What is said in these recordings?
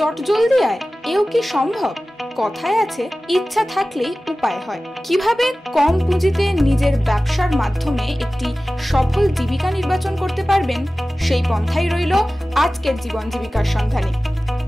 চট জলদি আয়, এও কি সম্ভব? কথায় আছে, ইচ্ছা থাকলেই উপায় হয়। কীভাবে? কম পুঁজিতে নিজের ব্যবসার মাধ্যমে একটি সফল জীবিকা নির্বাচন করতে পারবেন, সেই পন্থাই রইল আজকের জীবন জীবিকার সন্ধানে।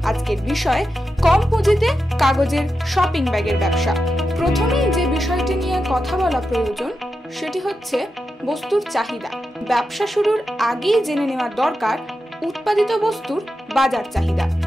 আজকের বিষয়, কম পুঁজিতে কাগজের শপিং ব্যাগের ব্যবসা। প্রথমেই যে বিষয়টি নিয়ে কথা বলা প্রয়োজন, সেটি হচ্ছে বস্তুর চাহিদা। ব্যবসা শুরুর আগেই জেনে নেওয়া দরকার উৎপাদিত বস্তুর বাজার চাহিদা।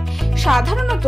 সাধারণত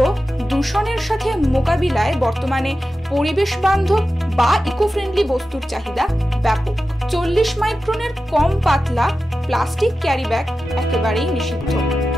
দূষণের সাথে মোকাবিলায় বর্তমানে পরিবেশ বান্ধব বা ইকো ফ্রেন্ডলি বস্তুর চাহিদা ব্যাপক। চল্লিশ মাইক্রনের কম পাতলা প্লাস্টিক ক্যারি ব্যাগ একেবারেই নিষিদ্ধ।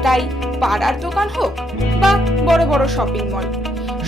তাই পাড়ার দোকান হোক বা বড় বড় শপিং মল,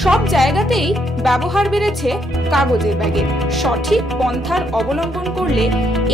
সব জায়গাতেই ব্যবহার বেড়েছে কাগজের ব্যাগের সঠিক পন্থার অবলম্বন করলে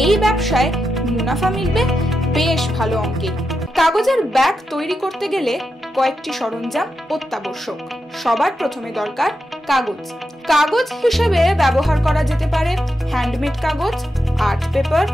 এই ব্যবসায় মুনাফা মিলবে বেশ ভালো অঙ্কে কাগজের ব্যাগ তৈরি করতে গেলে কয়েকটি সরঞ্জাম অত্যাবশ্যক। সবার প্রথমে দরকার কাগজ। কাগজ হিসেবে ব্যবহার করা যেতে পারে হ্যান্ডমেড কাগজ আর্ট পেপার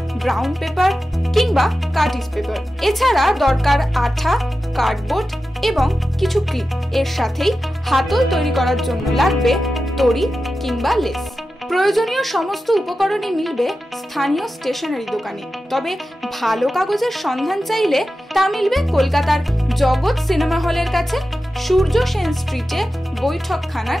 ব্রাউন পেপার কিংবা কাটিস পেপার এছাড়া দরকার আঠা কার্ডবোর্ড এবং কিছু ক্লিপ এর সাথেই হাতল তৈরি করার জন্য লাগবে তড়ি কিংবা লেস প্রয়োজনীয় সমস্ত উপকরণই মিলবে স্থানীয় স্টেশনারি দোকানে। তবে ভালো কাগজের সন্ধান চাইলে তা মিলবে কলকাতার জগৎ সিনেমা হলের কাছে, সূর্য সেন স্ট্রিটে বৈঠকখানার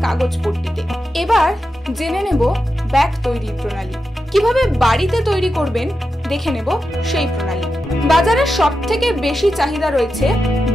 কাগজ পট্টিতে। এবার জেনে নেব ব্যাগ তৈরির প্রণালী। কীভাবে বাড়িতে তৈরি করবেন দেখে নেব সেই প্রণালী। বাজারে সব থেকে বেশি চাহিদা রয়েছে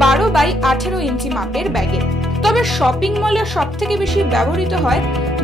বারো বাই আঠেরো ইঞ্চি মাপের ব্যাগের। তবে শপিং মলে সব থেকে বেশি ব্যবহৃত হয়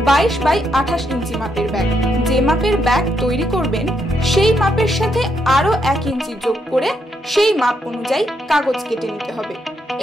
বাইশ বাই আঠাশ ইঞ্চি মাপের ব্যাগ। যে মাপের ব্যাগ তৈরি করবেন, সেই মাপের সাথে আরও এক ইঞ্চি যোগ করে সেই মাপ অনুযায়ী কাগজ কেটে নিতে হবে।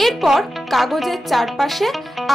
এরপর কাগজের চারপাশে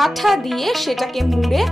আঠা দিয়ে সেটাকে মুড়ে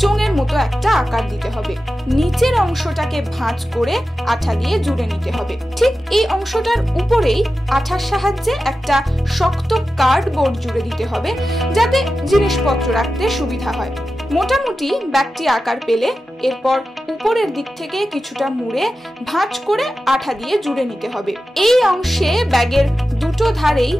চোঙের মতো একটা আকার দিতে হবে। নিচের অংশটাকে ভাঁজ করে আঠা দিয়ে জুড়ে নিতে হবে। ঠিক এই অংশটার উপরেই আঠার সাহায্যে একটা শক্ত কার্ডবোর্ড জুড়ে দিতে হবে, যাতে জিনিসপত্র রাখতে সুবিধা হয়। মোটামুটি ব্যাগটি আকার পেলে এরপর উপরের দিক থেকে কিছুটা মুড়ে ভাঁজ করে আঠা দিয়ে জুড়ে নিতে হবে। এই অংশে ব্যাগের দুটো ধারেই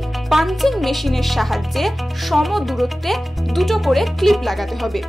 পাঞ্চিং মেশিনের সাহায্যে সম দূরত্বে দুটো করে ক্লিপ লাগাতে হবে।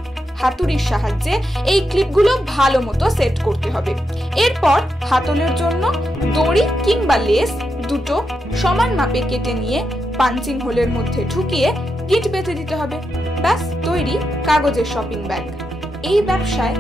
হাতুড়ির সাহায্যে এই ক্লিপগুলো ভালো মতো সেট করতে হবে। এরপর হাতলের জন্য দড়ি কিংবা লেস দুটো সমান মাপে কেটে নিয়ে পাঞ্চিং হোলের মধ্যে ঢুকিয়ে গিট বেঁধে দিতে হবে। ব্যাস, তৈরি। কাগজের শপিং ব্যাগ এই ব্যবসায়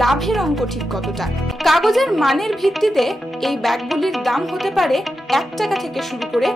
লাভের অঙ্ক ঠিক কতটা? কাগজের মানের ভিত্তিতে এই ব্যাগগুলির দাম হতে পারে এক টাকা থেকে শুরু করে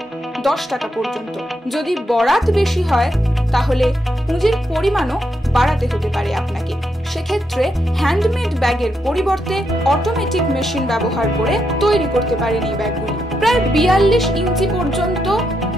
দশ টাকা পর্যন্ত। যদি বরাত বেশি হয়, তাহলে পুঁজির পরিমাণও বাড়াতে হতে পারে আপনাকে। সেক্ষেত্রে হ্যান্ডমেড ব্যাগের পরিবর্তে অটোমেটিক মেশিন ব্যবহার করে তৈরি করতে পারেন এই ব্যাগগুলি। প্রায় বিয়াল্লিশ ইঞ্চি পর্যন্ত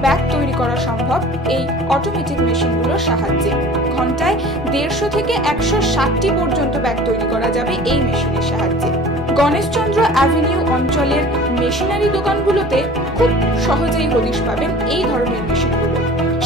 ব্যাগ করা সম্ভব এই অটোমেটিক মেশিনগুলোর সাহায্যে। ঘন্টায় দেড়শো থেকে একশো ষাটটি পর্যন্ত ব্যাগ তৈরি করা যাবে এই মেশিনের সাহায্যে। গণেশচন্দ্র অ্যাভিনিউ অঞ্চলের মেশিনারি দোকানগুলোতে খুব সহজেই হদিশ পাবেন এই ধরনের মেশিনগুলো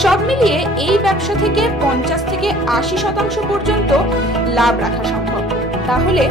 সব মিলিয়ে এই ব্যবসা থেকে পঞ্চাশ থেকে আশি শতাংশ পর্যন্ত লাভ রাখা সম্ভব। তাহলে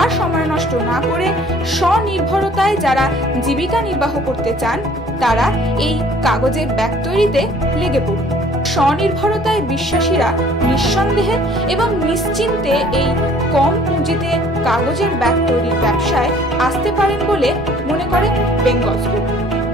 আর সময় নষ্ট না করে স্বনির্ভরতায় যারা জীবিকা নির্বাহ করতে চান, তারা এই কাগজের ব্যাগ তৈরিতে লেগে পড়ুন। স্বনির্ভরতায় বিশ্বাসীরা নিঃসন্দেহে এবং নিশ্চিন্তে এই কম পুঁজিতে কাগজের ব্যাগ তৈরির ব্যবসায় আসতে পারেন বলে মনে করে বেঙ্গল স্কুপ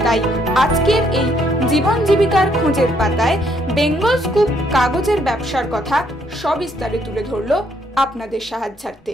তাই আজকের এই জীবন জীবিকার খোঁজের পাতায় বেঙ্গল স্কুপ কাগজের ব্যবসার কথা সবিস্তারে তুলে ধরল আপনাদের সাহায্যার্থে